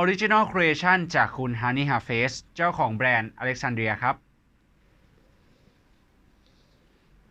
Original Creation จากคุณ Honey h a f a c e เจ้าของแบรนด์ Alexandria ครับ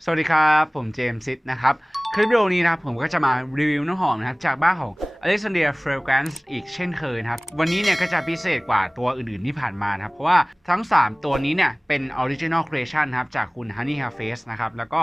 สวัสดีครับ ผมเจมส์ซิดนะครับ คลิปวิดีโอนี้นะครับ ผมก็จะมารีวิวน้ำหอมนะครับ จากบ้านของ Alexandria Fragrance อีกเช่นเคยนะครับ วันนี้เนี่ยก็จะพิเศษกว่าตัวอื่นๆที่ผ่านมานะครับ เพราะว่าทั้ง 3 ตัวนี้เนี่ยเป็น Original Creation นะครับ จากคุณ Honey h a f a c e นะครับ แล้วก็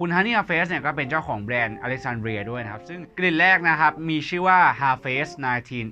คุณ Honey h a f a c e เนี่ยก็เป็นเจ้าของแบรนด์ Alexandria ด้วยนะครับ ซึ่งกลิ่นแรกนะครับ มีชื่อว่า h a f a c e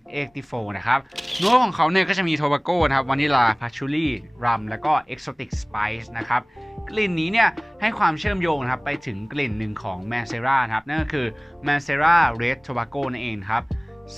1984 นะครับโน้ตของเขาเนี่ยก็จะมีโทบาโก้นะครับวานิลาพาชูรี่รัมแล้วก็ Exotic Spice นะครับ กลิ่นนี้เนี่ยให้ความเชื่อมโยงนะครับไปถึงกลิ่นหนึ่งของ m a n c e r a นะครับนั่นก็คือ m a n c e r a Red Tobacco นั่นเองครับ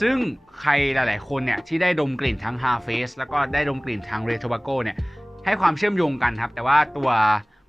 ซึ่งใครหลาย ๆ คนเนี่ยที่ได้ดมกลิ่นทั้ง h a f a c e แล้วก็ได้ดมกลิ่นทั้ง Red Tobacco เนี่ยให้ความเชื่อมโยงกันครับ แต่ว่าตัว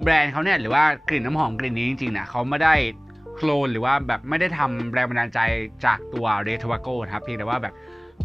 แบรนด์เขาเนี่ยหรือว่ากลิ่นน้ำหอมกลิ่นนี้จริงๆเนี่ยเขาไม่ได้โคลนหรือว่าแบบไม่ได้ทำแรงบันดาลใจจากตัว Red Tobacco นะครับเพียงแต่ว่าแบบ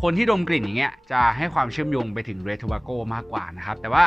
คนที่ดมกลิ่นอย่างเงี้ยจะให้ความเชื่อมโยงไปถึง Red Tobacco มากกว่านะครับ แต่ว่า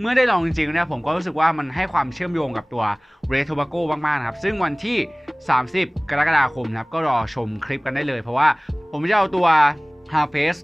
เมื่อได้ลองจริงๆเนี่ยผมก็รู้สึกว่ามันให้ความเชื่อมโยงกับตัว Red Tobacco มากๆนะครับ ซึ่งวันที่ 30 กรกฎาคมนะครับก็รอชมคลิปกันได้เลย เพราะว่าผมจะเอาตัว Harvest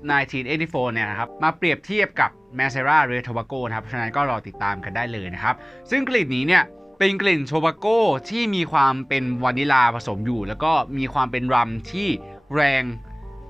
1984 เนี่ยนะครับมาเปรียบเทียบกับ m a c e r a Red Tobacco นะครับเพราะฉะนั้นก็รอติดตามกันได้เลยนะครับ ซึ่งกลิ่นนี้เนี่ยเป็นกลิ่นโทบาโก้ที่มีความเป็นวานิลาผสมอยู่ แล้วก็มีความเป็นรัมที่แรง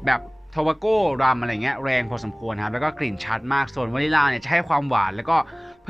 แบบโทบาโก้รัมอะไรเงี้ยแรงพอสมควรครับแล้วก็กลิ่นชัดมากส่วนวานิลาเนี่ยจะให้ความหวานแล้วก็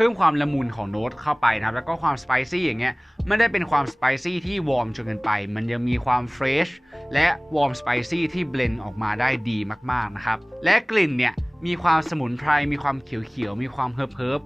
เพิ่มความละมุนของโน้ตเข้าไปนะครับ แล้วก็ความสไปซี่อย่างเงี้ยไม่ได้เป็นความสไปซี่ที่วอร์มจนเกินไป มันยังมีความเฟรชและวอร์มสไปซี่ที่เบลนด์ออกมาได้ดีมากๆนะครับ และกลิ่นเนี่ยมีความสมุนไพร มีความเขียวๆ มีความเฮิร์บเฮิร์บ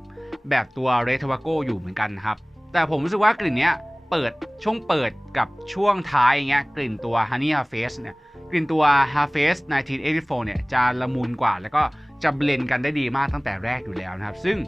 แบบตัวเรทวาโกอยู่เหมือนกันครับ แต่ผมรู้สึกว่ากลิ่นเนี้ยเปิดช่วงเปิดกับช่วงท้ายอย่างเงี้ยกลิ่นตัว Honey Harvest เนี่ยกลิ่นตัว Harvest 1984 เนี่ยจะละมุนกว่า แล้วก็จะเบลนด์กันได้ดีมากตั้งแต่แรกอยู่แล้วนะครับ ซึ่ง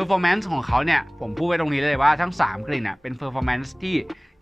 performance ของเขาเนี่ย ผมพูดไว้ตรงนี้เลยว่าทั้ง 3 กลิ่นอะเป็น performance ที่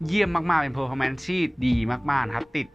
เยี่ยมมากๆ เป็น performance ที่ดีมากๆครับ ติด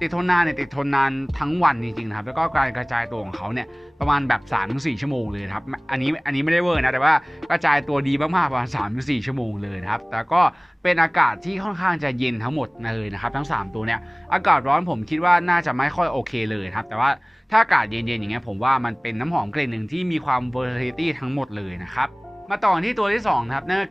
ติดทนนานเนี่ยติดทนนานทั้งวันจริงๆนะครับ แล้วก็การกระจายตัวของเขาเนี่ยประมาณแบบ3-4ชั่วโมงเลยครับ อันนี้อันนี้ไม่ได้เวอร์นะ แต่ว่ากระจายตัวดีมากๆประมาณ3-4ชั่วโมงเลยนะครับ แต่ก็เป็นอากาศที่ค่อนข้างจะเย็นทั้งหมดเลยนะครับ ทั้ง 3 ตัวเนี่ยอากาศร้อนผมคิดว่าน่าจะไม่ค่อยโอเคเลยครับ แต่ว่าถ้าอากาศเย็นๆอย่างเงี้ยผมว่ามันเป็นน้ำหอมกลิ่นหนึ่งที่มีความ versatility ทั้งหมดเลยนะครับ มาต่อที่ตัวที่2นะครับ นั่นก็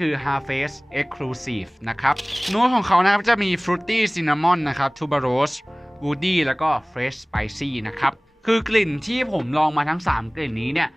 คือ Harvest Exclusive นะครับโน้ตของเขานะครับจะมี Fruity Cinnamon นะครับ Tuberose Woody แล้วก็ Fresh Spicy นะครับ คือกลิ่นที่ผมลองมาทั้ง 3 กลิ่นนี้เนี่ย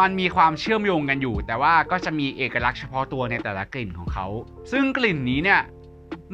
มันมีความเชื่อมโยงกันอยู่ แต่ว่าก็จะมีเอกลักษณ์เฉพาะตัวในแต่ละกลิ่นของเขา ซึ่งกลิ่นนี้เนี่ย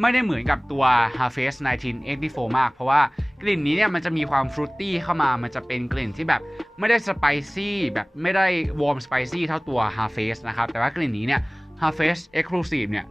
ไม่ได้เหมือนกับตัว Harvest 1984 มาก เพราะว่า กลิ่นนี้เนี่ยมันจะมีความฟรุตตี้เข้ามา มันจะเป็นกลิ่นที่แบบไม่ได้สไปซี่แบบไม่ได้วอร์มสไปซี่เท่าตัว Harvest นะครับ แต่ว่ากลิ่นนี้เนี่ย Harvest Exclusive เนี่ย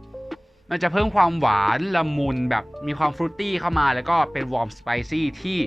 มันจะเพิ่มความหวานละมุนแบบมีความฟรุตตี้เข้ามา แล้วก็เป็นวอร์มสไปซี่ที่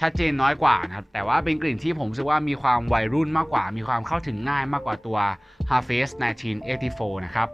ชัดเจนน้อยกว่านะครับ แต่ว่าเป็นกลิ่นที่ผมรู้สึกว่ามีความวัยรุ่นมากกว่า มีความเข้าถึงง่ายมากกว่าตัว Harvest 1984 นะครับ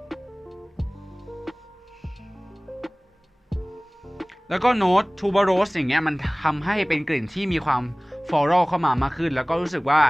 แล้วก็โน้ตทูบาโรสอย่างเงี้ยมันทำให้เป็นกลิ่นที่มีความฟลอรัลเข้ามามากขึ้น แล้วก็รู้สึกว่า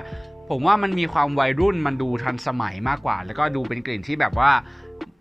ผมว่ามันมีความวัยรุ่นมันดูทันสมัยมากกว่า แล้วก็ดูเป็นกลิ่นที่แบบว่า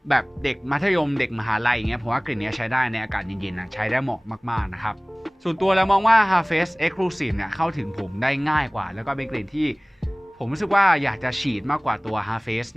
แบบเด็กมัธยมเด็กมหาลัยอย่างเงี้ยผมว่ากลิ่นนี้ใช้ได้ในอากาศเย็นๆนะใช้ได้เหมาะมากๆนะครับส่วนตัวแล้วมองว่า Harvest Exclusive เนี่ยเข้าถึงผมได้ง่ายกว่า แล้วก็เป็นกลิ่นที่ผมรู้สึกว่าอยากจะฉีดมากกว่าตัว Harvest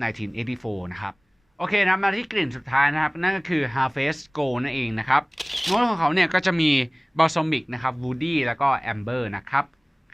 1984 นะครับ โอเคนะมาที่กลิ่นสุดท้ายนะครับ นั่นก็คือ Harvest Gold นั่นเองนะครับโน้ตของเขาเนี่ยก็จะมี Balsamic นะครับ Woody แล้วก็ Amber นะครับ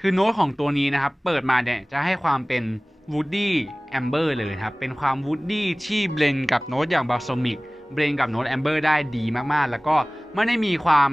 คือโน้ตของตัวนี้นะครับ เปิดมาเนี่ยจะให้ความเป็น Woody Amber เลยครับ เป็นความ Woody ที่เบลนกับโน้ตอย่าง Balsamic เบลนกับโน้ต Amber ได้ดีมากๆ แล้วก็ไม่ได้มีความ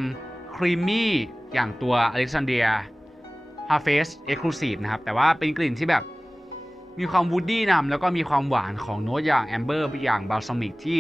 ครีมมี่อย่างตัว Alexandria Harvest Exclusive นะครับ แต่ว่าเป็นกลิ่นที่แบบ มีความวูดดี้นำแล้วก็มีความหวานของโน้ตอย่างแอมเบอร์อย่างบาลซามิกที่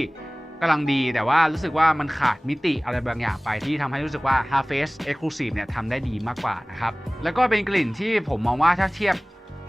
กำลังดีแต่ว่ารู้สึกว่ามันขาดมิติอะไรบางอย่างไปที่ทำให้รู้สึกว่า Harvest Exclusive เนี่ยทำได้ดีมากกว่านะครับ แล้วก็เป็นกลิ่นที่ผมมองว่าถ้าเทียบ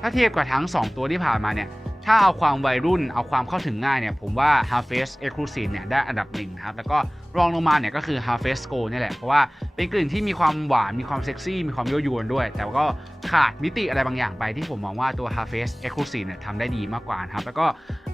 ถ้าเทียบกับทั้ง 2 ตัวที่ผ่านมาเนี่ย ถ้าเอาความวัยรุ่นเอาความเข้าถึงง่ายเนี่ยผมว่า Harvest Exclusive เนี่ยได้อันดับหนึ่งนะครับแล้วก็รองลงมาเนี่ยก็คือ Harvest Gold เนี่ยแหละเพราะว่าเป็นกลิ่นที่มีความหวานมีความเซ็กซี่มีความยั่วยวนด้วย แต่ก็ขาดมิติอะไรบางอย่างไปที่ผมมองว่าตัว Harvest Exclusive เนี่ยทำได้ดีมากกว่านะครับแล้วก็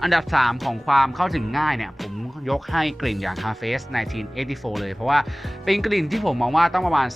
อันดับ 3 ของความเข้าถึงง่ายเนี่ยผมยกให้กลิ่นอย่าง Harvest 1984 เลย เพราะว่าเป็นกลิ่นที่ผมมองว่าต้องประมาณ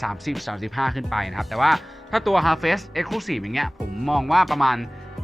30-35 ขึ้นไปนะครับแต่ว่าถ้าตัว Harvest Exclusive อย่างเงี้ยผมมองว่าประมาณ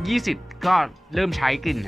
20 ก็เริ่มใช้กลิ่น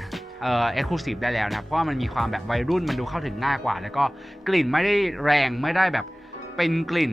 เอ่อ exclusive ได้แล้วนะเพราะว่ามันมีความแบบวัยรุ่นมันดูเข้าถึงง่ายกว่า แล้วก็กลิ่นไม่ได้แรงไม่ได้แบบเป็นกลิ่น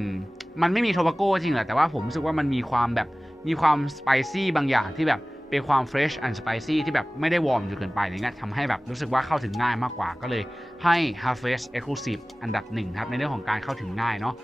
มันไม่มีโทบาโก้จริงแหละแต่ว่าผมรู้สึกว่ามันมีความแบบมีความสไปซี่บางอย่างที่แบบเป็นความ fresh and spicy ที่แบบไม่ได้วอร์มจนเกินไปอะไรเงี้ยทำให้แบบรู้สึกว่าเข้าถึงง่ายมากกว่า ก็เลยให้ Harvest Exclusive อันดับหนึ่งครับ ในเรื่องของการเข้าถึงง่ายเนาะ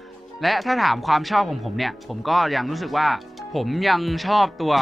และถ้าถามความชอบของผมเนี่ย ผมก็ยังรู้สึกว่าผมยังชอบตัว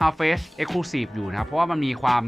Harvest Exclusive อยู่นะครับ เพราะว่ามันมีความ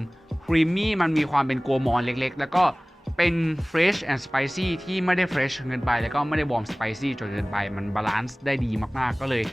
ครีมมี่มันมีความเป็นกัวมอนเล็กๆ แล้วก็เป็น fresh and spicy ที่ไม่ได้ fresh เกินไป แล้วก็ไม่ได้ warm spicy จนเกินไป มันบาลานซ์ได้ดีมากๆ ก็เลย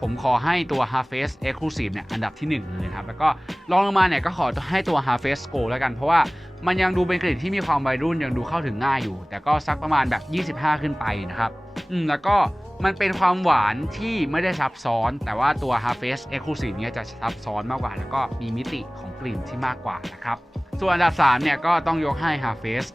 ผมขอให้ตัว Harvest Exclusive เนี่ยอันดับที่ 1 เลยนะครับ แล้วก็รองลงมาเนี่ยก็ขอให้ตัว Harvest Gold แล้วกัน เพราะว่ามันยังดูเป็นกลิ่นที่มีความวัยรุ่นยังดูเข้าถึงง่ายอยู่ แต่ก็สักประมาณแบบ 25 ขึ้นไปนะครับ อืมแล้วก็ มันเป็นความหวานที่ไม่ได้ซับซ้อน แต่ว่าตัว Harvest Exclusive เนี่ยจะซับซ้อนมากกว่า แล้วก็มีมิติของกลิ่นที่มากกว่านะครับ ส่วนอันดับ3เนี่ยก็ต้องยกให้ Harvest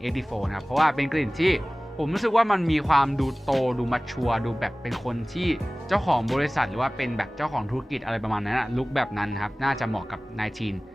1984 นะครับ เพราะว่าเป็นกลิ่นที่ผมรู้สึกว่ามันมีความดูโตดูมัชชัวดูแบบเป็นคนที่เจ้าของบริษัทหรือว่าเป็นแบบเจ้าของธุรกิจอะไรประมาณนั้นอะลุคแบบนั้นครับ น่าจะเหมาะกับ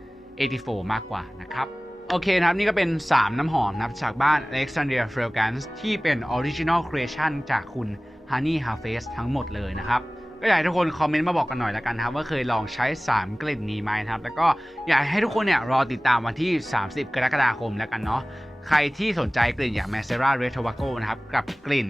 1984 มากกว่านะครับโอเคนะครับ นี่ก็เป็น 3 น้ำหอมนะครับ จากบ้าน Alexandria Fragrance ที่เป็น Original Creation จากคุณ Honey Harvest ทั้งหมดเลยนะครับก็อยากให้ทุกคนคอมเมนต์มาบอกกันหน่อยละกันนะครับว่าเคยลองใช้ 3 กลิ่นนี้ไหมนะครับ แล้วก็อยากให้ทุกคนเนี่ยรอติดตามวันที่ 30 กรกฎาคมแล้วกันเนาะใครที่สนใจกลิ่นอย่าง m a c e r a Red Tobacco นะครับกับกลิ่น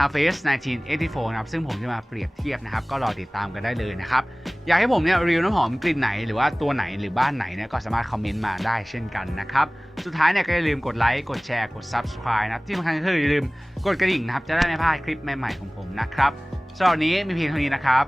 Harvest 1984 นะครับ ซึ่งผมจะมาเปรียบเทียบนะครับ ก็รอติดตามกันได้เลยนะครับ อยากให้ผมเนี่ยรีวิวน้ำหอมกลิ่นไหน หรือว่าตัวไหนหรือบ้านไหนเนี่ยก็สามารถคอมเมนต์มาได้เช่นกันนะครับ สุดท้ายเนี่ยก็อย่าลืมกดไลค์กดแชร์กด Subscribe นะครับ ที่สำคัญก็คืออย่าลืมกดกระดิ่งนะครับ จะได้ไม่พลาดคลิปใหม่ๆของผมนะครับสำหรับวันนี้มีเพียงเท่านี้นะครับ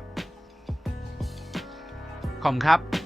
ขอบคุณครับ